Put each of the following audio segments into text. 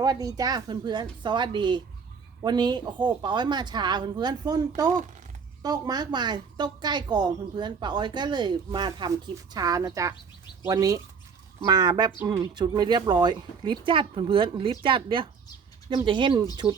สวัสดีจ้าเพื่อนๆ สวัสดี วันนี้โอ้โหป้าอ้อยมาช้าเพื่อนๆฝนตกตกมากมายตกใกล้กองเพื่อนๆป้าอ้อยก็เลยมาทำคลิปช้านะจ๊ะวันนี้มาแบบอืมชุดไม่เรียบร้อยรีบจัดเพื่อนๆรีบจัดเดี๋ยวเดี๋ยวมันจะเห็นชุด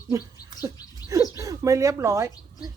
ไม่เรียบร้อย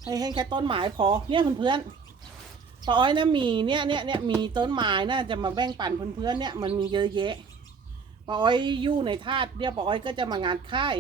ให้ให้แค่ต้นไม้พอเนี่ยเพื่อนๆป้าอ้อยนะมีเนี่ยเนี่ยเนี่ยมีต้นไม้น่าจะมาแบ่งปันเพื่อนๆเนี่ยมันมีเยอะแยะ ปาอ้อยอยู่ในธาตุเดียวปาอ้อยก็จะมางานค่าย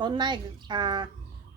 ต้นไนอ่า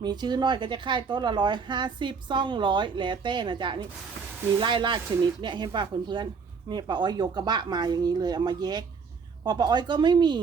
มีชื่อน้อยก็จะค่ายต้นละร้อยห้าสิบซ่องร้อยแล้วแต่นะจ๊ะนี่มีไล่ลากชนิดเนี่ยเห็นป่ะเพื่อนๆนี่ป้าอ้อยยกกระบะมาอย่างนี้เลยเอามาแยก พอปาอ้อยก็ไม่มี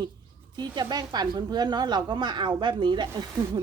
ที่จะแบ่งปันเพื่อนๆเนาะเราก็มาเอาแบบนี้แหละ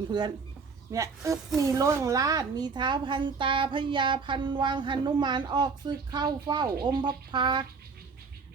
เพื่อนๆเนี่ยอึบมีล่องลาด มีเท้าพันตาพญาพันวางหนุมานออกซึกเข้าเฝ้า อมพับพา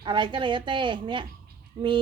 อะไรก็เลยแต่เนี่ย มี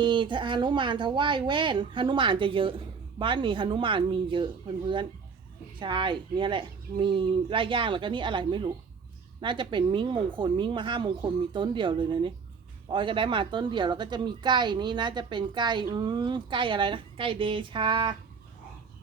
หนุมานถวายแว่นหนุมานจะเยอะ บ้านนี้หนุมานมีเยอะเพื่อนๆใช่เนี่ยแหละ มีลายย่างแล้วก็นี่อะไรไม่รู้ น่าจะเป็นมิ้งมงคลมิ้งมาห้ามงคลมีต้นเดียวเลยนะนี่ปอยก็ได้มาต้นเดียวแล้วก็จะมีไก่นี่นะจะเป็นไก่อืมไก่อะไรนะไก่เดชา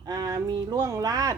อ่ามีล่วงลาด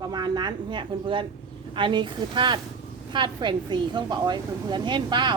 ประมาณนั้นเนี่ยเพื่อนๆอันนี้คือธาตุธาตุแฟนซีของป้าอ้อยเพื่อนๆเห็นเปล่า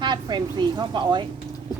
ธาตุแฟนซีของป้าอ้อย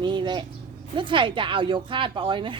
นี่แหละ หรือใครจะเอายกคาดป้าอ้อยนะ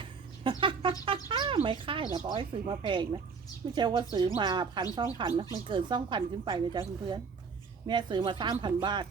ไม่ค่ายนะป้าอ้อยซื้อมาแพงนะ ไม่ใช่ว่าซื้อมาพันสองพันนะ มันเกินสองพันขึ้นไปเลยจ้ะเพื่อนๆเนี่ยซื้อมาสามพันบาท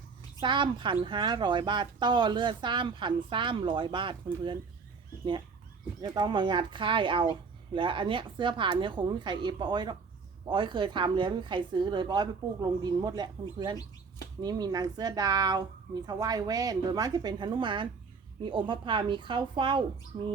สามพันห้าร้อยบาท ต่อเลือดสามพันสามร้อยบาทเพื่อนๆเนี่ย จะต้องมางัดค่ายเอา แล้วอันเนี้ยเสื้อผ้าเนี้ยคงไม่มีใครเอฟป้าอ้อยหรอกป้าอ้อยเคยทำแล้วไม่มีใครซื้อเลยป้าอ้อยไปปลูกลงดินหมดแหล้วเพื่อนๆนี่มีนางเสื้อดาว มีทวายแว่น โดยมากจะเป็นหนุมาน มีอมพระพามีข้าวเฝ้า มี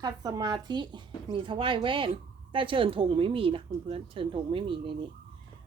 คัดสมาธิ มีทวายแว่น แต่เชิญธงไม่มีนะเพื่อนๆเชิญธงไม่มีในนี้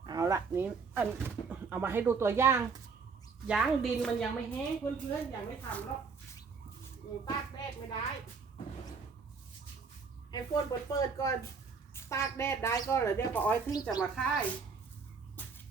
เอาละนี่อันเอามาให้ดูตัวอย่างยางดินมันยังไม่แห้งเพื่อนๆยังไม่ทำหรอกยังตากแดดไม่ได้ให้ฝนเปิดเปิดๆก่อนตากแดดได้ก็เดี๋ยวป้าอ้อยขึ้นจะมาค่าย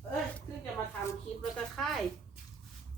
เอ้ยขึ้นจะมาทำคลิปแล้วก็ค่าย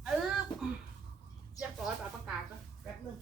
เออ เรียบร้อยปะประกาศก็แป๊บนึง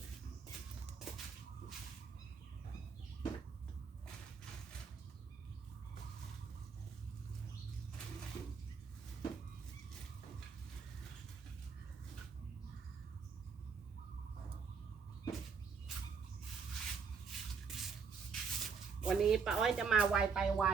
วันนี้ป้าอ้อยจะมาไวไปไว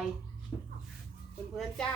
เพื่อนๆจ้า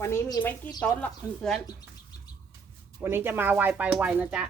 วันนี้มีไม่กี่ต้นหรอกเพื่อนๆ วันนี้จะมาไวไปไวนะจ๊ะ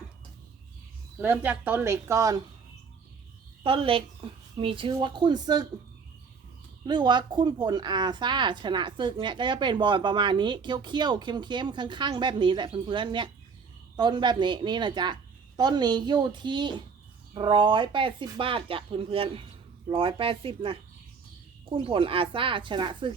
เริ่มจากต้นเล็กก่อน ต้นเล็กมีชื่อว่าคุณซึก หรือว่าคุณผลอาซาชนะซึกเนี่ยก็จะเป็นบอลประมาณนี้เคี้ยวๆเข้มๆข้างๆ แบบนี้แหละเพื่อนๆเนี่ยต้นแบบนี้นี่นะจ๊ะ ต้นนี้อยู่ที่ร้อยแปดสิบบาทจ้ะเพื่อนๆร้อยแปดสิบนะ คุณผลอาซาชนะซึก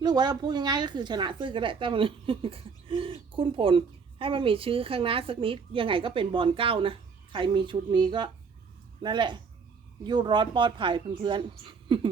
หรือว่าพูดง่ายๆก็คือชนะซึกก็ได้แต่มัน คุณผลให้มันมีชื่อข้างหน้าสักนิดยังไงก็เป็นบอลเก้านะใครมีชุดนี้ก็ นั่นแหละอยู่ร้อนปลอดภัยเพื่อน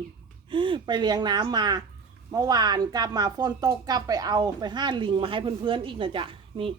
ๆ ไปเลี้ยงน้ำมา เมื่อวานกลับมาฝนตกกลับไปเอาไปห้าลิงมาให้เพื่อนๆอีกนะจ๊ะนี่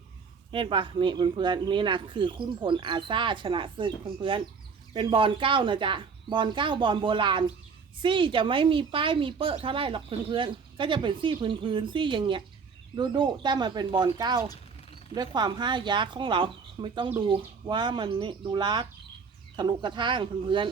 เห็นปะนี่เพื่อนๆนี่นะคือคุณผลอาซาชนะซึกเพื่อนๆเป็นบอลเก้านะจ๊ะบอลเก้าบอลโบราณ ซี่จะไม่มีป้ายมีเปอะเท่าไรหรอกเพื่อนๆ ก็จะเป็นซี่พื้นๆซี่อย่างเงี้ยดูดูๆแต่มันเป็นบอลเก้า ด้วยความห้ายักษ์ของเรา ไม่ต้องดูว่ามันนี่ดูลักทะลุกระทั่งเพื่อน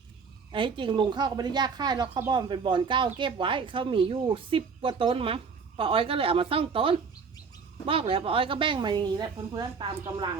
ๆไอ้จริงลุงเข้าก็ไม่ได้ยากค่ายแล้วเขาบอกมันเป็นบอลเก้าเก็บไว้เขามีอยู่สิบกว่าต้นมั้งป้าอ้อยก็เลยเอามาซ่องต้น บอกแล้วป้าอ้อยก็แบ่งมาอย่างนี้แหละเพื่อนๆตามกำลัง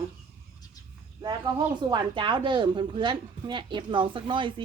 แล้วก็ห้องสวรรค์เจ้าเดิมเพื่อนๆเนี่ยเอฟหนองสักน้อยสิ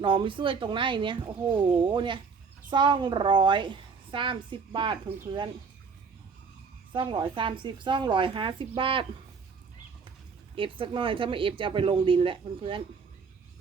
หนอมีช่วยตรงไหนเนี่ยโอ้โหเนี่ยซ่องร้อยสามสิบบาทเพื่อนๆซ่องร้อยสามสิบซ่องร้อยห้าสิบบาท เอฟสักหน่อยถ้าไม่เอฟจะเอาไปลงดินแหละเพื่อน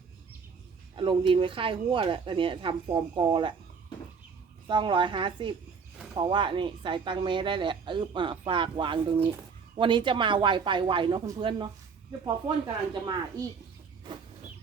ๆเอาลงดินไว้ค่ายหัวแหละแต่เนี้ยทำฟอร์มกอแหละซ่องร้อยห้าสิบเพราะว่านี่ใส่ตังเมได้แหละอึบอะฝากวางตรงนี้ วันนี้จะมาไวไปไวเนาะเพื่อนๆเนาะเดี๋ยวพอฟ้นกำลังจะมาอีก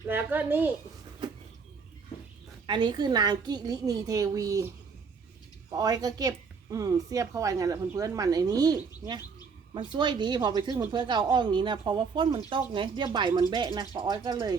แล้วก็นี่ อันนี้คือนางกิลินีเทวีปอยก็เก็บ อืมเสียบเข้าไว้ไงแหละเพื่อนๆมันไอ้นี้เนี่ยมันช่วยดี พอไปถึงเพื่อนๆก็เอาอ้องอย่างนี้นะเพราะว่าฝนมันตกไงเดี๋ยวใบมันแบะนะปออ้อยก็เลย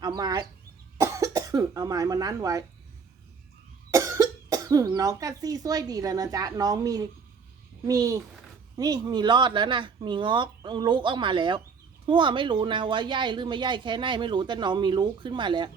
เอาไม้ เอาไม้มานั้นไว้ น้องกัดซี่ช่วยดีแล้วนะจ๊ะน้องมีมีนี่มีรอดแล้วนะ มีงอกลูกออกมาแล้ว หัวไม่รู้นะว่าใหญ่หรือไม่ใหญ่แค่ไหนไม่รู้แต่น้องมีลูกขึ้นมาแล้ว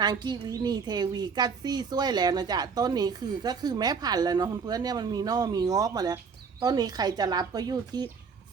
นางกิรินีเทวีกัดซี่ช่วยแล้วนะจ๊ะต้นนี้คือก็คือแม่พันธุ์แล้วเนาะเพื่อนๆเนี่ยมันมีนอมีงอกมาแล้วต้นนี้ใครจะรับก็อยู่ที่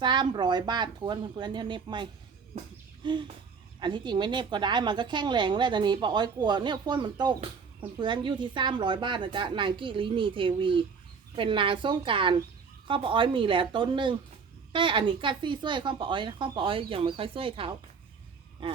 สามร้อยบาททวนเพื่อนๆเนี่ยเน็บไหมอันที่จริงไม่เน็บก็ได้มันก็แข็งแรงแล้วแต่นี้ปะอ้อยกลัวเนี่ยฝนมันตกเพื่อนๆอยู่ที่สามร้อยบาทนะจ๊ะนางกิรินีเทวี เป็นนางสงการข้าปะอ้อยมีแล้วต้นหนึ่งแต่อันนี้กัดซี่ช่วยข้าปะอ้อยนะข้าปะอ้อยยังไม่ค่อยช่วยเท้าอ่า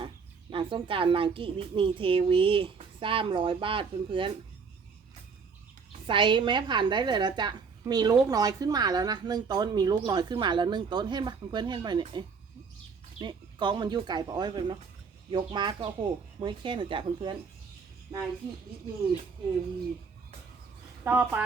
นางสงการนางกิรินีเทวีสามร้อยบาทเพื่อนๆใส่แม่ผ่านได้เลยนะจ๊ะมีลูกน้อยขึ้นมาแล้วนะหนึ่งต้นมีลูกน้อยขึ้นมาแล้วหนึ่งต้นเห็นปะเพื่อนๆเห็นไปเนี่ยนี่กองมันยู่ไก่ปะอ้อยไปเนาะยกมาก็โอ้โหมือแค่นะจ๊ะเพื่อนๆนางกิรินีเทวีต่อไป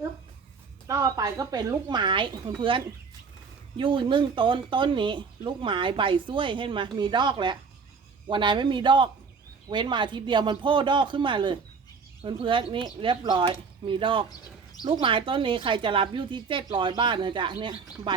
อึ๊บต่อไปก็เป็นลูกไม้เพื่อนๆ ยู่นึ่งต้นต้นนี้ ลูกไม้ใบซ้วยเห็นไหมมีดอกแล้ววันไหนไม่มีดอก เว้นมาอาทิตย์เดียวมันโพ่ดอกขึ้นมาเลยเพื่อนๆนี่เรียบร้อย มีดอก ลูกไม้ต้นนี้ใครจะรับอยู่ที่เจ็ดร้อยบาทนะจ๊ะเนี่ยใบ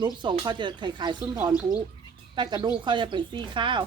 รูปทรงเขาจะขายขายๆสุนทรภูแต่กระดูกเขาจะเป็นซี่ข้าว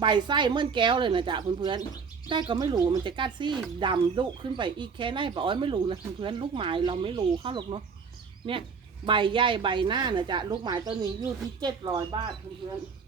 ใบไส้เมื่อนแก้วเลยนะจ๊ะเพื่อนๆแต่ก็ไม่รู้มันจะกัดซี่ดำดุขึ้นไปอีกแค่ไหนปะอ้อยไม่รู้นะเพื่อนๆลูกไม้เราไม่รู้เข้าหรอกเนาะเนี่ย ใบใหญ่ใบหน้านะจ๊ะลูกไม้ต้นนี้อยู่ที่เจ็ดร้อยบาทเพื่อนๆ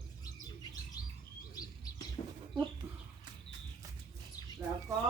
แล้วก็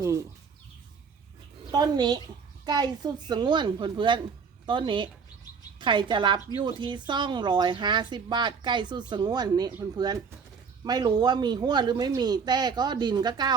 นี่ต้นนี้ใกล้สุดสงวนเพื่อนๆต้นนี้ ใครจะรับอยู่ที่ซ่องร้อยห้าสิบบาทใกล้สุดสงวนนี่เพื่อนๆ ไม่รู้ว่ามีหัวหรือไม่มี แต่ก็ดินก็เก้า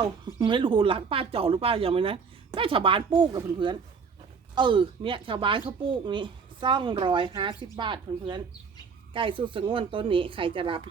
ไม่รู้หลักป้าจาะหรือเปล่าอย่างไรนะแต่ชาวบ้านปลูกกับเพื่อนๆ เออ เนี่ยชาวบ้านเขาปลูกนี่ซ่องร้อยห้าสิบบาทเพื่อนๆ ใกล้สุดสงวนต้นนี้ใครจะรับ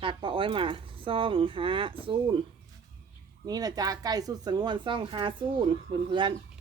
ถักป้าอ้อยมาซ่องห้าซูนนี่นะจ๊ะใกล้สุดสงวนซ่องฮาซูนเพื่อนๆ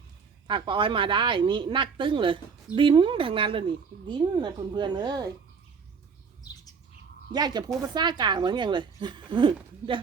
ผักปลาอ้อยมาได้นี่นักตึ้งเลย ดิ้นทางนั้นเลยนี่ ดิ้นนะเพื่อนๆเอ้ยยากจะพูดภาษากลางเหมือนอย่างเลยเดี๋ยว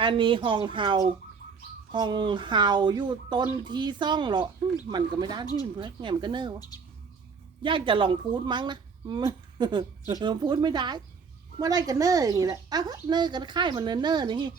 อันนี้ฮองเฮาฮองเฮาอยู่ต้นที่ซ่องเหรอ มันก็ไม่ได้ที่เพื่อนไงมันก็เน้อวะยากจะลองพูดมั้งนะพูดไม่ได้เมื่อไรก็เน้ออย่างนี้แหละอะเน้อกันค่ายมันเน้อเน้อนี่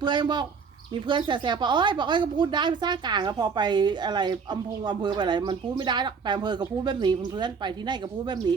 เพื่อนบอก มีเพื่อนแซวๆปะอ้อยปะอ้อยก็พูดได้ภาษากลางอะพอไปอะไรอำพงอำเภอไปอะไร มันพูดไม่ได้หรอกไปอำเภอก็พูดแบบนี้เพื่อนๆไปที่ไหนก็พูดแบบนี้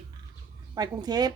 ไปกรุงเทพ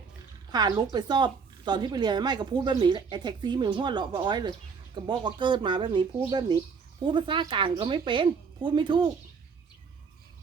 ผ่านลุกไปสอบตอนที่ไปเรียนไม่ก็พูดแบบนี้ไอ้แท็กซี่มืองหัวเราะปะอ้อยเลยก็บอกว่าเกิดมาแบบนี้พูดแบบนี้ พูดภาษากลางก็ไม่เป็น พูดไม่ถูก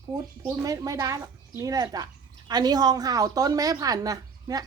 พูดพูดไม่ไม่ได้หรอกนี่แหละจ้ะอันนี้ฮองห่าวต้นแม่พันธุ์นะเนี่ย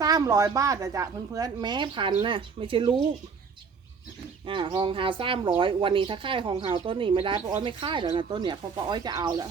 สามร้อยบาทอะจ้ะเพื่อนๆแม่พันธุ์นะไม่ใช่ลูก อ่าฮองฮาวสามร้อยวันนี้ถ้าค่ายฮองฮาวต้นนี้ไม่ได้ป้าอ้อยไม่ค่ายแล้วนะต้นเนี้ยเพราะป้าอ้อยจะเอาแล้ว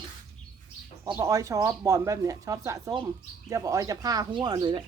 เพราะป้าอ้อยชอบบอลแบบเนี้ยชอบสะสมเดี๋ยวป้าอ้อยจะผ้าหัวเลยแหละ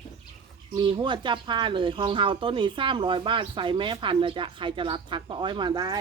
มีหัวจับผ้าเลยฮองฮาวต้นนี้สามร้อยบาทใส่แม่พันนะจ๊ะใครจะรับทักป้าอ้อยมาได้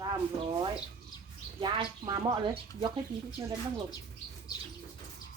สามร้อยยายมาเหมาะเลย ยกให้ทีทุกเงินได้บ้างลูก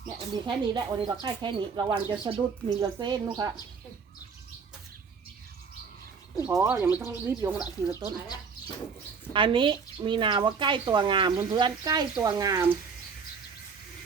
เนี่ยมีแค่นี้แหละวันนี้เราค่ายแค่นี้ระวังจะสะดุดมีกระเส้นนุค่ะ พออย่าไม่ต้องรีบยกละทีละต้น อันนี้มีนามว่าใกล้ตัวงามเพื่อนๆใกล้ตัวงาม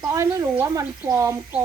ป้อยไม่รู้ว่ามันฟอร์มโก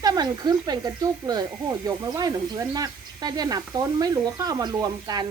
แต่มันขึ้นเป็นกระจุกเลยโอ้โหยกไม่ไหวหนึ่งเพื่อนนัก แต่เดี๋ยวหนับต้นไม่รู้ว่าเข้าเอามารวมกัน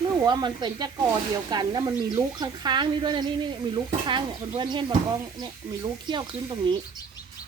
ไม่รู้ว่ามันเป็นจะกอเดียวกันแล้วมันมีลูกข้างๆนี่ด้วยนะนี่นี่มีลูกข้างเนี่ยเพื่อนๆเห็นบกองเนี่ยมีลูกเขี้ยวขึ้นตรงนี้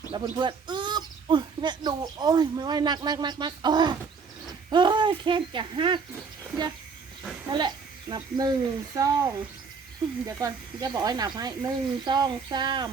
แล้วเพื่อนๆอึ๊บอุ๊ยเนี่ยดูโอ้ยไม่ไหวนักนักนักนักอ้ย เฮ้ยแค่จะหักเดี๋ยวนั่นแหละนับหนึ่งสองเดี๋ยวก่อนจะบอกให้นับให้หนึ่งสองสาม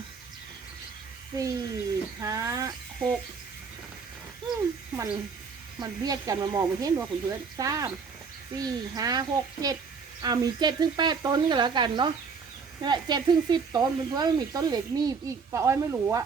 สี่ห้าหกมันมันเรียกกันมามองไม่เห็นว่าคุณเพื่อนสามสี่ห้าหกเจ็ดอ่ามีเจ็ดถึงแปดต้นก็แล้วกันเนาะนั่นแหละเจ็ดถึงสิบต้นเพื่อนไม่มีต้นเหล็กมีบอีกป้าอ้อยไม่รู้อะ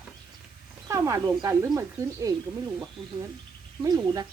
เข้ามารวมกันหรือมันขึ้นเองก็ไม่รู้ว่ะเพื่อนไม่รู้นะ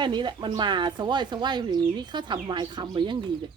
แต่นี้แหละมันมาสวอยสวอยอย่างนี้นี่เขาทำไม้คำมายังดีเลย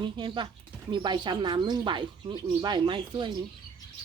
นี่เห็นปะมีใบช้ำน้ำนึ่งใบนี่มีใบไม้ช่วยนี่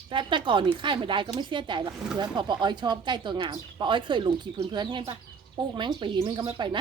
แต่แต่ก่อนนี่ค่ายไม่ได้ก็ไม่เสียใจหรอกเพื่อนพอปาอ้อยชอบใกล้ตัวงามปาอ้อยเคยลงคลิปเพื่อนๆเห็นปะปลูกแมงปีนึงก็ไม่ไปไหน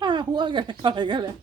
ป้าหัวกันอะไรกันเลย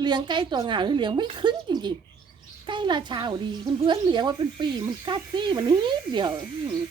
เลี้ยงใกล้ตัวงามนี่เลี้ยงไม่ขึ้นจริงๆ ใกล้ราชาวดีเพื่อนๆเลี้ยงมาเป็นปีมันกัดซี่มันนิดเดียว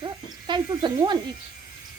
ก็ใกล้สุดสงวนอีก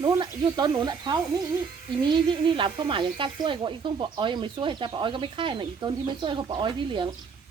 นู้นน่ะอยู่ต้นหนูน่ะเขานี่นี่อีนี้นี่นี่หลับเข้ามาอย่างกัดช่วยกว่าอีกของปออ้อยไม่ช่วยแต่ปออ้อยก็ไม่ค่ายนะอีกต้นที่ไม่ช่วยของปออ้อยที่เหลี้ยง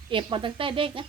เอฟมาตั้งแต่เด็กนะ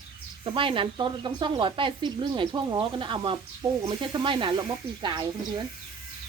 สมัยนั้นต้นต้องสองร้อยแปดสิบหรือไงทั่วงอก็นะเอามาปลูกไม่ใช่สมัยนั้นหรอกเมื่อปีกายเพื่อน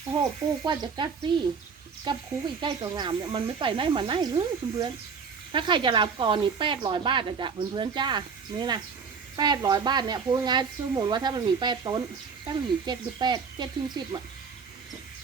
โอ้โหปลูกกว่าจะกัดซี่กับคูอีกใกล้ตัวงามเนี่ยมันไม่ไปไหนมาไหนเลยเพื่อนถ้าใครจะรับก่อนนี่แปดร้อยบาทนะจ๊ะเพื่อนๆจ้านี่นะแปดร้อยบาทเนี่ยพูดง่ายสมมติว่าถ้ามันมีแปดต้นถ้ามันมีเจ็ดหรือแปดเจ็ดถึงสิบอะ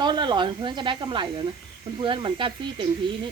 ต้นละร้อยเพื่อนก็ได้กำไรแล้วนะเพื่อนๆมันกัดซี่เต็มทีนี่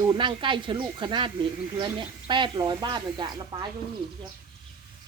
ดูนั่งใกล้ฉลุขนาดนี้เพื่อนๆเนี่ยแปดร้อยบาทนะจ๊ะละปลายก็มีเดียว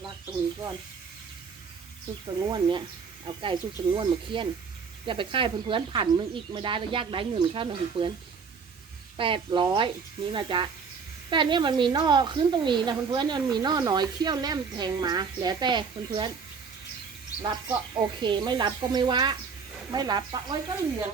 รักตรงนี้ก่อนสุดสงวนเนี่ยเอาไก่สุดสงวนมาเคี่ยนจะไปค่ายเพื่อนๆพันนึงอีกไม่ได้แล้วยากได้เงินเข้าหนึ่เพื่อนแปดร้อยนี่นะจ๊ะแต่เนี้ยมันมีนอขึ้นตรงนี้นะเพื่อนๆเนี่ยมันมีนอหน่อยเขี้ยวแหลมแทงมาแล้วแต่เพื่อนๆรับก็โอเคไม่รับก็ไม่ว่า ไม่รับปะอ้อยก็เหลือง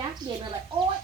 ยักษ์เย็นอะไรโอ้ย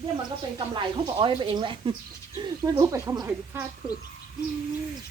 เนี่ยมันก็เป็นกำไรของปะอ้อยไปเองแหละไม่รู้เป็นกำไรหรือคาดทุน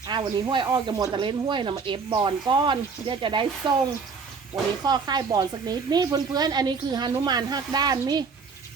อ่าวันนี้ห้วยอ้อยกับหมดตะเล่นห้วยนะมาเอฟบอลก้อนเดี๋ยวจะได้ส่งวันนี้ข้อค่ายบอลสักนิดนี่เพื่อนๆอันนี้คือฮานุมานหักด้านนี่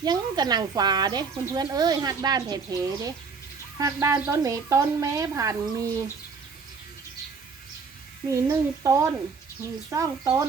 ยังกระนังฟ้าเด้เพื่อนๆเอ้ยหักด้านเท่ๆเด้หักด้านต้นนี้ต้นแม่พันมี มีหนึ่งต้น มีซ่องต้น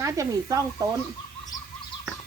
น่าจะมีซ่องต้น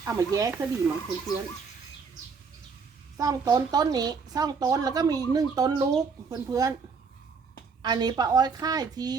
เอามาแยกซะดีมั้งเพื่อนๆซ่องต้นต้นนี้ซ่องต้นแล้วก็มีหนึ่งต้นลูกเพื่อนๆ อันนี้ปลาอ้อยค่ายที่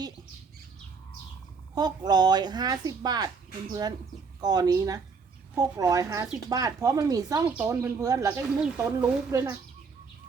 หกร้อยห้าสิบบาทเพื่อนๆก่อนนี้นะหกร้อยห้าสิบบาท เพราะมันมีซ่องต้นเพื่อนๆแล้วก็อีกหนึ่งต้นลูกด้วยนะ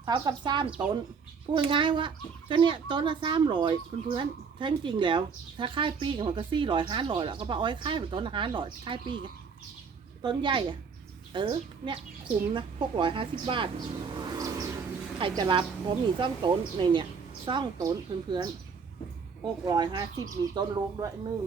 เท่ากับสามต้นพูดง่ายว่าก็เนี่ยต้นละสามร้อยเพื่อนๆถ้จริงแล้ว ถ้าค่ายปีกมันก็สี่ร้อยห้าร้อยแล้วก็ปาอ้อยค่ายเป็นต้นละห้าร้อยค่ายปีกต้นใหญ่อะเออ เนี่ยคุ้มนะหกร้อยห้าสิบบาท ใครจะรับผมมีซ่องต้นในเนี่ยซ่องต้นเพื่อนๆหกร้อยห้าสิบมีต้นลูกด้วยหนึ่ง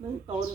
หนึ่งต้น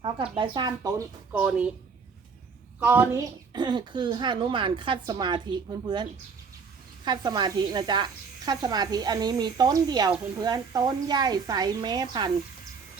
เท่ากับได้สามต้นกอนี้ กอนี้ คือหานุมานคัดสมาธิเพื่อนๆคัดสมาธินะจ๊ะคัดสมาธิอันนี้มีต้นเดียวเพื่อนๆต้นใหญ่ใสแม่พันธุ์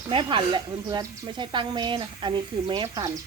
แม่พันธุ์แหละเพื่อนๆไม่ใช่ตั้งแม่นะอันนี้คือแม่พันธุ์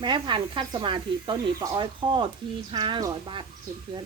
แม่พันธุ์คัดสมาธิต้นนี้ปลาอ้อยข้อที่ห้าร้อยบาทเพื่อน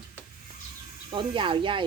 ๆต้นยาวใหญ่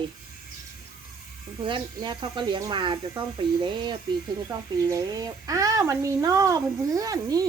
เพื่อนๆเนี่ยเขาก็เลี้ยงมาจะต้องปีแล้วปีครึ่งต้องปีแล้วอ้าวมันมีนอกเพื่อนๆนี่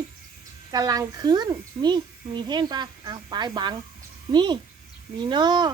กำลังขึ้น นี่ มีเห็นปะเอาปลายบัง นี่ มีเนอะ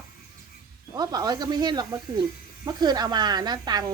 โอ้ป้าอ้อยก็ไม่เห็นหรอกเมื่อคืน เมื่อคืนเอามานะตัง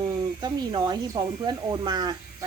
ก็มีน้อยที่พอเพื่อนโอนมาไป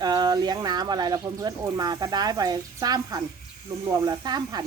เอ่อเลี้ยงน้ำอะไร แล้วเพื่อนโอนมาก็ได้ไปสามพันรวมๆแล้วสามพัน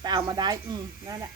ไปเอามาได้ อืมนั่นแหละ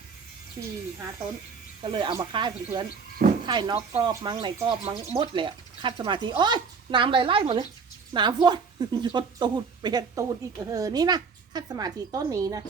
สี่ห้าต้น ก็เลยเอามาค่ายเพื่อนๆค่ายนอกกรอบมั้งในกรอบมั้งหมดเลยอะคัดสมาธิโอ้ยน้ำไหลไล่หมดเลย หนาฝนหยดตูดเปียกตูดอีกเออนี่นะคัดสมาธิต้นนี้นะ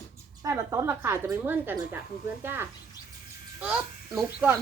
แต่ละต้นราคาจะไม่เหมือนกันนะจ๊ะเพื่อนๆจ้าอึ๊บลุกก่อน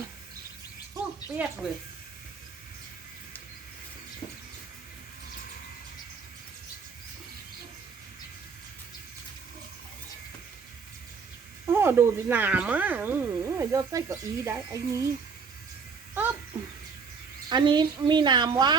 โอ้เปียกเลยโอ้ดูดิหนามอะยอดใส่กับอีได้ไอ้นี้อึ๊บอันนี้มีนามว่า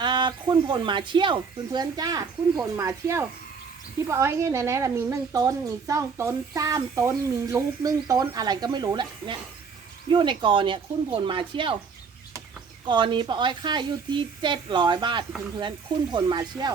อ่าคุณผลหมาเชี่ยวเพื่อนๆจ้าคุณผลหมาเชี่ยว ที่ป้าอ้อยเห็นแน่ๆละมีหนึ่งต้นมีสองต้นสามต้นมีลูกหนึ่งต้นอะไรก็ไม่รู้แหละเนี่ยอยู่ในกอเนี่ย คุณผลหมาเชี่ยวกอนี้ป้าอ้อยค่ายอยู่ที่เจ็ดร้อยบาทเพื่อนๆคุณผลหมาเชี่ยว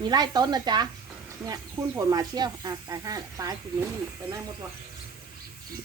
มีไร่ต้นนะจ๊ะเนี่ยคุณผลหมาเชี่ยวอะตายห้าปลายจุดนี้มีไปไหนหมดวะ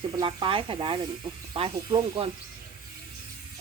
จะเป็นลักปลายขายได้เลยนี่ปลายหกลงก่อน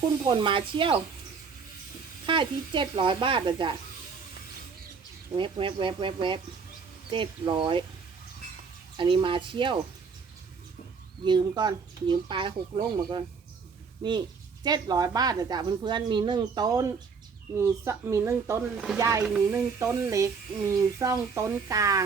คุณผลหมาเชี่ยว ค่าที่เจ็ดร้อยบาทนะจ๊ะเว็บเว็บเว็บเว็บเว็บเจ็ดร้อยอันนี้มาเชี่ยว ยืมก่อน ยืมปลายหกลงมาก่อน นี่เจ็ดร้อยบาทนะจ๊ะเพื่อนๆมีหนึ่งต้น มีสมีหนึ่งต้นใหญ่ มีหนึ่งต้นเล็ก มีซ่องต้นกลาง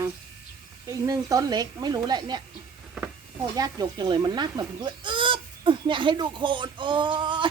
อีกหนึ่งต้นเล็กไม่รู้แหละเนี่ยโอ้ยากยกจังเลยมันนักนะเพื่อนๆอึ๊บเนี่ยให้ดูโคนโอ้ย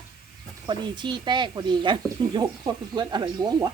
พอดีชี้แตกพอดีกันยกเพื่อนๆอะไรล้วงวะ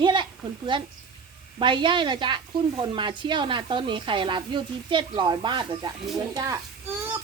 นี่แหละเพื่อนๆใบใหญ่นะจ๊ะคุณพลมาเชี่ยวนะต้นนี้ใครรับอยู่ที่เจ็ดร้อยบาทนะจ๊ะเพื่อนๆจ้าอึ๊บ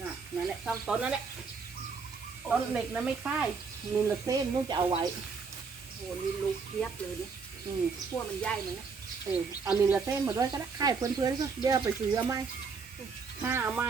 อะนั่นแหละต้นต้นนั่นแหละต้นเหล็กนะไม่ค่ายนิลเส้นนู่นจะเอาไว้โหนี่ลูกเทียบเลยเนี่ยอืมพวกมันใหญ่เหมือนนะเออเอานิลเส้นมาด้วยก็ได้ค่ายเพื่อนๆก็เดี๋ยวไปซื้อเอาไหมห้าเอาไหม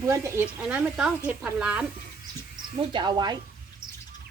เพื่อนจะอิดอันนั้นไม่ต้องเพชรพันล้านนู่จะเอาไว้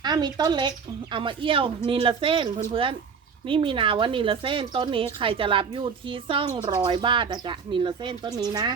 อ่ามีต้นเล็ก เอามาเอี้ยวนิลเส้นเพื่อนๆนี่มีนาว่านิลเส้นต้นนี้ใครจะรับอยู่ที่ซ่องร้อยบาทอะจ๊ะนิลเส้นต้นนี้นะ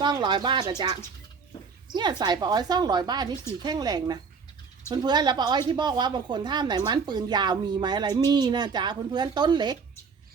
ซ่องร้อยบาทอะจ๊ะเนี่ยใส่ปลาอ้อยซ่องร้อยบาทนี่ถือแข็งแรงนะเพื่อนๆแล้วป้าอ้อยที่บอกว่าบางคนท่ามไหนมันปืนยาวมีไหมอะไรมีนะจ๊ะเพื่อนๆต้นเล็ก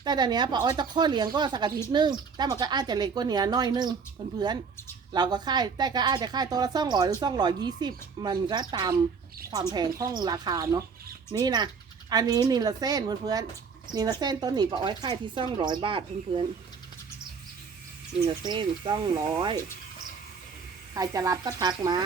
แต่ตอนนี้ป้าอ้อยตะข้อเลี้ยงก็สักอาทิตย์นึงแต่มันก็อาจจะเล็กกว่านี้น้อยนึงเพื่อนๆ เราก็ค่ายแต่ก็อาจจะค่ายตัวละสองร้อยหรือสองร้อยยี่สิบมันก็ตามความแพงของราคาเนาะนี่นะอันนี้นิลเส้นเพื่อนๆนิลเส้นต้นนี้ป้าอ้อยค่ายที่สองร้อยบาทเพื่อนๆนิลเส้นสองร้อยใครจะรับก็ทักมา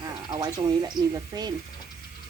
อ่าเอาไว้ตรงนี้แหละมีละเส้น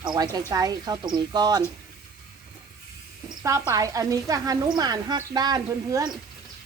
เอาไว้ใกล้ๆเข้าตรงนี้ก่อนต่อไปอันนี้ก็ฮานุมานหักด้านเพื่อน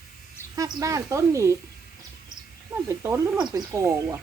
ๆหักด้านต้นหนี้ มันเป็นต้นหรือมันเป็นโกวะ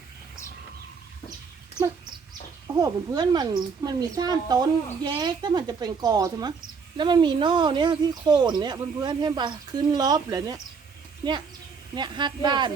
มันโอ้โหเพื่อนๆมัน มันมีสามต้นแยกแต่มันจะเป็นกอใช่ไหมแล้วมันมีนอกเนี่ยที่โคนเนี่ยเพื่อนๆเห็นปะขึ้นรอบเลยเนี่ย เนี่ยเนี่ยหักด้าน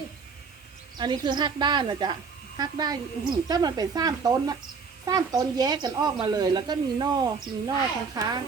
อันนี้คือหักด้านนะจ๊ะหักได้อื้อหือถ้ามันเป็นสามต้นนะสามต้นแยกกันออกมาเลย แล้วก็มีนอมีนอค้าง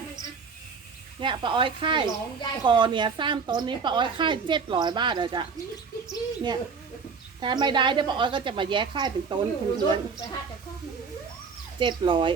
ๆเนี่ยป้าอ้อยค่ายร้องใหญ่กอเนี่ยสามต้นนี้ป้าอ้อยค่เจ็ดร้อยบาทอะจ๊ะเนี่ย ถ้าไม่ได้เดี๋ยวป้าอ้อยก็จะมาแยกค่ายเป็นต้นเพื่อนไปหาแต่ข้อมือเจ็ดร้อย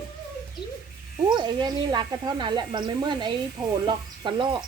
อุ้ยไอ้เนี่ยนี่รักก็เท่านั้นแหละมันไม่เหมือนไอ้โถนหรอกฟันลอก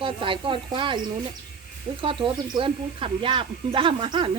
ก็สายก้อนคว้าอยู่นู้นเนี่ยอุ้ยขอโทษเพื่อนๆพูดคำหยาบด้ามาใน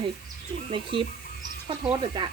ในคลิปขอโทษอะจ๊ะ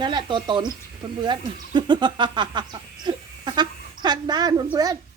นั่นแหละตัวตนเพื่อนๆหักด้านเพื่อนๆอุ้ย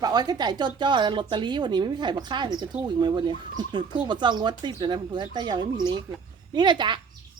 ป้าอ้อยก็จ่ายจดจ้อลอตเตอรี่วันนี้ไม่มีใครมาค่ายเดี๋ยวจะทูกอีกไหมวันเนี้ย ทูกมาซองงวดติดเลยนะเพื่อนแต่ยังไม่มีเลขเลยนี่นะจ๊ะ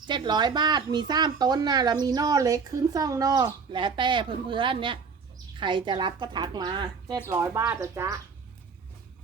เจ็ดร้อยบาทมีซ้ำต้นนะแล้วมีนอเล็กขึ้นซ่องนอแล้วแต่เพื่อนๆเนี่ยใครจะรับก็ทักมาเจ็ดร้อยบาทอะจ๊ะ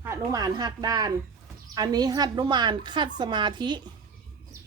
หันุมานหักด้าน อันนี้หันุมานคัดสมาธิ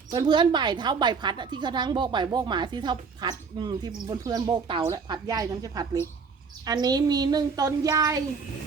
เพื่อนเพื่อนๆใบเท้าใบพัดที่เขาทั้งโบกใบโบกหมาที่เท่าพัดอืมที่บนเพื่อนๆโบกเต่าและพัดใหญ่น้ำจะพัดเล็ก อันนี้มีหนึ่งต้นใหญ่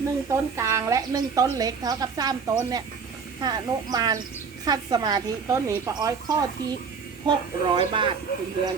หนึ่งต้นกลางและหนึ่งต้นเล็กเท่ากับสามต้นเนี่ยหานุมานคัดสมาธิต้นนี้ปะอ้อยข้อที่หกร้อยบาทเพื่อน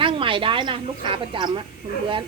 ร่างใหม่ได้นะ ลูกค้าประจำอะเพื่อน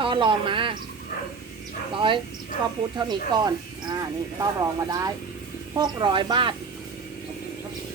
ต่อรองมาปะอ้อยก็พูดเท่านี้ก่อน อ่า นี่ต่อรองมาได้หกร้อยบาท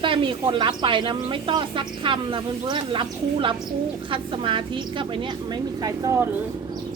แต่มีคนรับไปนะไม่ต้อสักคำนะเพื่อนๆรับคู่รับคู่คัดสมาธิก็ไปเนี้ยไม่มีใครต้อเลย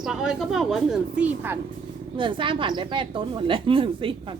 ป้าอ้อยก็บอกว่าเงินสี่พันเงินสร้างผ่านได้แปดต้นหมดแล้วเงินสี่พัน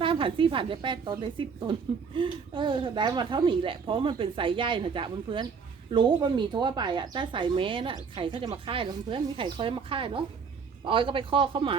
สร้างผ่านสี่พันได้แปดต้นได้สิบต้นเออได้มาเท่านี้แหละเพราะมันเป็นสายใยนะจ๊ะเพื่อนๆรู้มันมีทั่วไปอะแต่สายแม้นะไข่เขาจะมาค่ายเพื่อนๆมีไข่เคยมาค่ายเนาะป้าอ้อยก็ไปข้อเข้ามา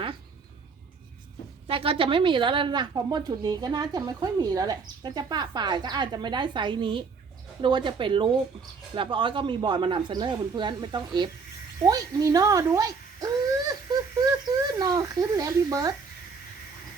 แต่ก็จะไม่มีแล้วล่ะนะเพราะหมดชุดนี้ก็น่าจะไม่ค่อยมีแล้วแหละ ก็จะปะป่ายก็อาจจะไม่ได้ไซส์นี้หรือว่าจะเป็นลูก แล้วป้าอ้อยก็มีบอยมานำเสนอเพื่อนๆไม่ต้องเอฟอุ้ยมีนอด้วยเออนอขึ้นแล้วพี่เบิร์ต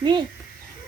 นี่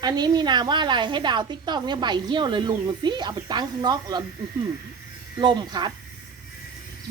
อันนี้มีนามว่าอะไรให้ดาวติ๊กต็อกเนี่ยใบเหี้ยวเลยลุงสิเอาไปตั้งข้างนอกแล้วอื้อหือลมพัด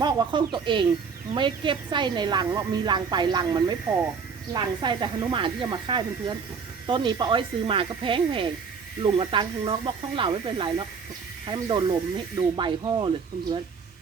บอกว่าข้องตัวเอง ไม่เก็บไส้ในลังหรอกมีลังไปลังมันไม่พอ หลังไส้แต่หนุมานที่จะมาค่ายเพื่อนๆต้นนี้ป้าอ้อยซื้อมาก็แพงแพงลุงก็ตั้งข้างนอกบอกข้างเราไม่เป็นไรหรอกให้มันโดนลมนี่ดูใบห่อเลยเพื่อน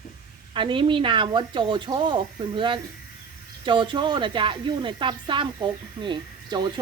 ๆอันนี้มีนามว่าโจโชเพื่อนๆโจโชนะจ๊ะอยู่ในตับซ้ำกกนี่ โจโช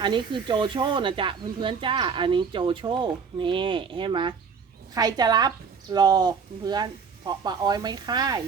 อันนี้คือโจโชนะจ๊ะเพื่อนๆจ้า อันนี้โจโชนี่เห็นไหมใครจะรับรอเพื่อนเพราะป้าอ้อยไม่ค่าย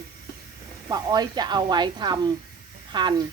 ป้าอ้อยจะเอาไว้ทำพันธุ์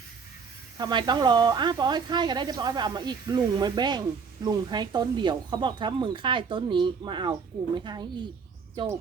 ทำไมต้องรออ้าวปอ้อยค่ายก็ได้เดี๋ยวปอ้อยไปเอามาอีกลุงไม่แบ่งลุงให้ต้นเดียว เขาบอกถ้ามึงค่ายต้นนี้มาเอากูไม่ให้อีกจบ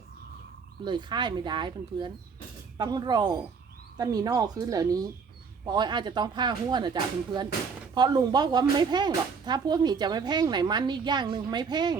เลยค่ายไม่ได้เพื่อนๆต้องรอถ้ามีนอกขึ้นเหล่านี้ปอ้อยอาจจะต้องผ้าหัวนะจ๊ะเพื่อนๆเพราะลุงบอกว่าไม่แพงหรอกถ้าพวกนี้จะไม่แพงไหนมันนี่อย่างหนึ่งไม่แพง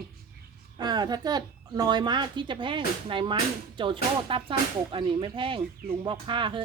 อ่าถ้าเกิดน้อยมากที่จะแพงไหนมันโจโชตับซ้ำกกอันนี้ไม่แพงลุงบอกผ้าเฮ้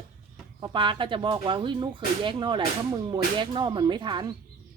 พอป้าก็จะบอกว่าเฮ้ยนุกเคยแยกนอกแหละถ้ามึงมัวแยกนอกมันไม่ทัน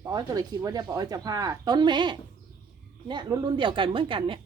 ป้าอ้อยก็เลยคิดว่าเนี่ยป้าอ้อยจะผ้าต้นแม่เนี่ยรุ่นรุ่นเดียวกันเหมือนกันเนี่ย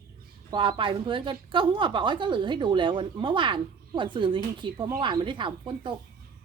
พอเอาไปเพื่อนๆก็ก็หัวป้าอ้อยก็เหลือให้ดูแล้ววันเมื่อวานวันสื่นสิคิดเพราะเมื่อวานไม่ได้ถามฝนตก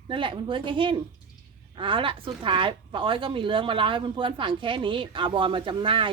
นั่นแหละเพื่อนๆก็เห็นเอาละสุดท้ายป้าอ้อยก็มีเรื่องมาเล่าให้เพื่อนๆฟังแค่นี้อาบอลมาจำหน่าย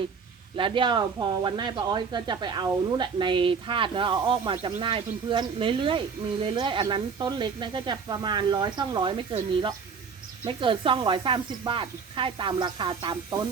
แล้วเดี๋ยวพอวันหน้าป้าอ้อยก็จะไปเอานู่นแหละในธาตุแล้วเอาออกมาจำหน่ายเพื่อนๆเรื่อยๆมีเรื่อยๆอันนั้นต้นเล็กนั่นก็จะประมาณร้อยสองร้อยไม่เกินนี้หรอกไม่เกินสองร้อยสามสิบบาทค่ายตามราคาตามต้น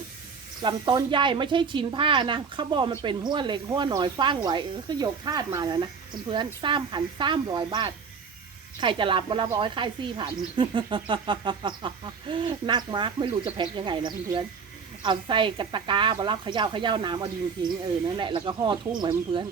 ลำต้นใหญ่ไม่ใช่ชิ้นผ้านะเขาบอกมันเป็นหัวเล็กหัวหน่อยฟ้างไหวเออก็ยกทาดมาแล้วนะเพื่อนๆสามพันสามร้อยบาท ใครจะรับมารับเอาไว้ค่ายสี่พันนักมากไม่รู้จะแพ็คยังไงนะเพื่อนๆ เอาใส่กระตะกามาแล้วเขย่าเขย่าน้ำเอาดินทิ้งเออนั่นแหละแล้วก็ห่อทุ่งไว้เพื่อน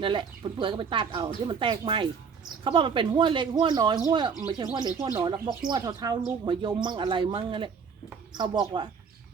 นั่นแหละเพื่อนๆก็ไปตัดเอาที่มันแตกไหมเขาบอกมันเป็นหัวเล็กหัวน้อยหัวไม่ใช่หัวเล็กหัวน้อยแล้วบอกหัวเท่าๆลูกมายมมั่งอะไรมั่งนั่นแหละเขาบอกว่า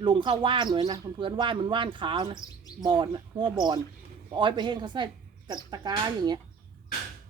ลุงเข้าว่านหน่อยนะเพื่อนๆว่านมันว่านขาวนะบอนหัวบอนอ้อยไปเห็นเขาใส่กระตะกาอย่างเงี้ย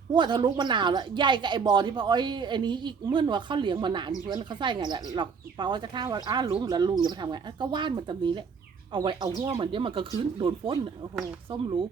หัวทะลุมะนาวแล้วใหญ่กับไอ้บอที่ป้าอ้อยไอ้นี้อีกเมื่อว่าเขาเหลียงมานานเพื่อนเขาใส่ไงแหละหรอกป้าอ้อยจะท้าว่าอ้าลุงแล้วลุงจะไปทำไงอะก็ว่านมันตรงนี้แหละเอาไว้เอาหัวมันเดี๋ยวมันก็คืนโดนฝนน่ะโอ้โหส้มรูป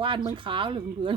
ว่านมันขาวเลยเพื่อน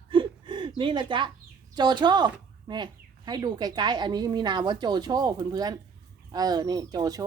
ๆ นี่นะจ๊ะโจโชเนี่ยให้ดูใกล้ๆอันนี้มีนามว่าโจโชเพื่อนๆเออนี่โจโช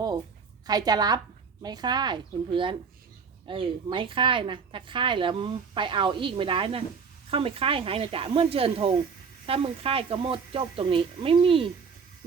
ใครจะรับไม่ค่ายเพื่อนๆเออไม่ค่ายนะถ้าค่ายแล้วไปเอาอีกไม่ได้นะ เข้าไม่ค่ายหายนะจ๊ะเมื่อเชิญธงถ้ามึงค่ายก็หมดจบตรงนี้ ไม่มี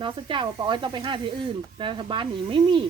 น้องสเจ้าว่าปอ้อยต้องไปห้าที่อื่นแต่รัฐบาลนี้ไม่มี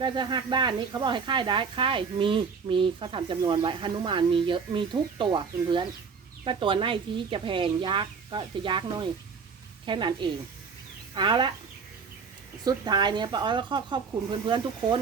ก็จะหักด้านนี้เขาบอกให้ค่ายได้ค่ายมีมีเขาทำจำนวนไว้หนุมานมีเยอะมีทุกตัวเพื่อนๆก็ตัวไหนที่จะแพงยากก็จะยากหน่อย แค่นั้นเองเอาละสุดท้ายเนี่ยป้าอ้อยก็ขอขอบคุณเพื่อนๆทุกคน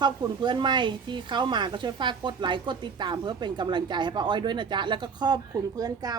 ขอบคุณเพื่อนใหม่ที่เข้ามาก็ช่วยฝากกดไลค์กดติดตามเพื่อเป็นกำลังใจให้ป้าอ้อยด้วยนะจ๊ะแล้วก็ขอบคุณเพื่อนเก่า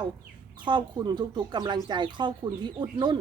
ขอบคุณทุกๆกำลังใจขอบคุณที่อุดนุ่น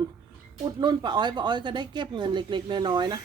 อุดนุ่นป้าอ้อยป้าอ้อยก็ได้เก็บเงินเล็กๆน้อยๆนะ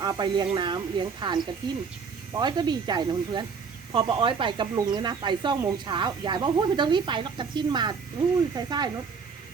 เอาไปเลี้ยงน้ำเลี้ยงทานกระทิ่นป้าอ้อยก็ดีใจนะเพื่อนพอป้าอ้อยไปกับลุงเนี่ยนะไปซ่องโมงเช้ายายบอกพูดไม่ต้องรีบไปแล้วกระทิ่นมาอุ้ยใส่ๆนุช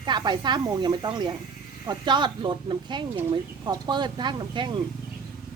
กะไปสามโมงยังไม่ต้องเลี้ยงพอจอดรถน้ำแข็งยังไม่พอเปิดทางน้ำแข็ง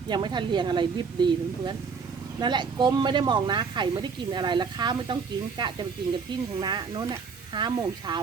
ยังไม่ทันเรียงอะไรรีบดีเพื่อนๆนั่นแหละกลมไม่ได้มองนะไข่ไม่ได้กินอะไรแล้วข้าวไม่ต้องกินกะจะไปกินกับทิ้นทางน้าโน้นน่ะห้าโมงเช้า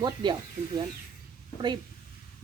รวดเดียวเพื่อนๆริบ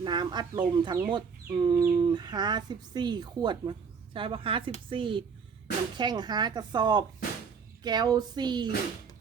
น้ำอัดลมทั้งหมดอืมห้าสิบสี่ขวดมั้งใช่ปะห้าสิบสี่น้ำแข็งห้ากระสอบ แก้วสี่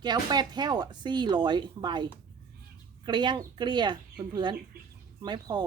แก้วแปดแถวอะสี่ร้อยใบ เกลี้ยงเกลี้ยเพื่อนๆไม่พอ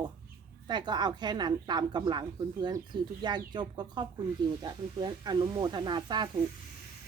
แต่ก็เอาแค่นั้นตามกำลังเพื่อนๆ คือทุกอย่างจบก็ขอบคุณจริงจ้ะเพื่อนๆ อนุโมทนาสาธุ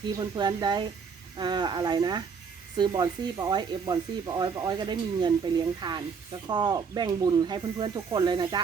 ที่เพื่อนๆได้อ่ออะไรนะ ซื้อบอลซี่ปอ้อยเอฟบอลซี่ปอ้อยปอ้อยก็ได้มีเงินไปเลี้ยงทาน แล้วก็แบ่งบุญให้เพื่อนๆทุกคนเลยนะจ๊ะ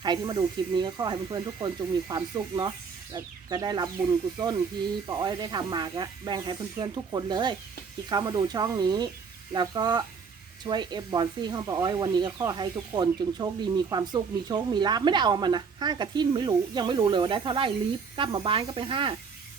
ใครที่มาดูคลิปนี้ก็ขอให้เพื่อนๆทุกคนจงมีความสุขเนาะแล้วก็ได้รับบุญกุศลที่ปอ้อยได้ทำมาก็แบ่งให้เพื่อนๆทุกคนเลย ที่เขามาดูช่องนี้ แล้วก็ ช่วยเอฟบอลซี่เข้าไปอ้อยวันนี้ก็ขอให้ทุกคนจงโชคดีมีความสุขมีโชคมีลาบไม่ได้เอามันนะห้ากระทิ้นไม่รู้ยังไม่รู้เลยว่าได้เท่าไหร่รีบกลับมาบ้านก็ไปห้า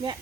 เนี่ย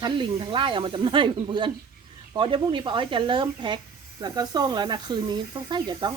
ทั้นลิงทั้งไล่เอามาจำหน่ายเพื่อนๆพอเดี๋ยวพรุ่งนี้ป้าอ้อยจะเริ่มแพ็คแล้วก็ส่งแล้วนะคืนนี้ต้องใส่จะต้อง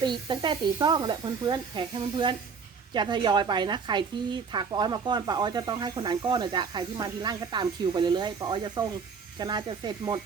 ตีตั้งแต่ตีซ่องแหละเพื่อนๆแพ็คให้เพื่อนๆจะทยอยไปนะใครที่ถักป้าอ้อยมาก้อนป้าอ้อยจะต้องให้คนนั้นก้อนนะจ๊ะใครที่มาที่ร้านก็ตามคิวไปเรื่อยๆป้าอ้อยจะส่งก็น่าจะเสร็จหมด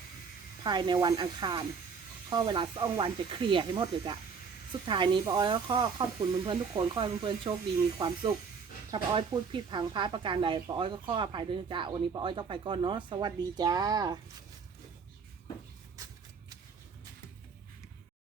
ภายในวันอังคาร ข้อเวลาสองวันจะเคลียร์ให้หมดเลยจ้ะสุดท้ายนี้ป้าอ้อยก็ขอขอบคุณเพื่อนๆทุกคนขอให้เพื่อนๆโชคดีมีความสุข ถ้าป้าอ้อยพูดผิดพังพลาดประการใดป้าอ้อยก็ขออภัยด้วยนะจ๊ะวันนี้ป้าอ้อยต้องไปก่อนเนาะสวัสดีจ้า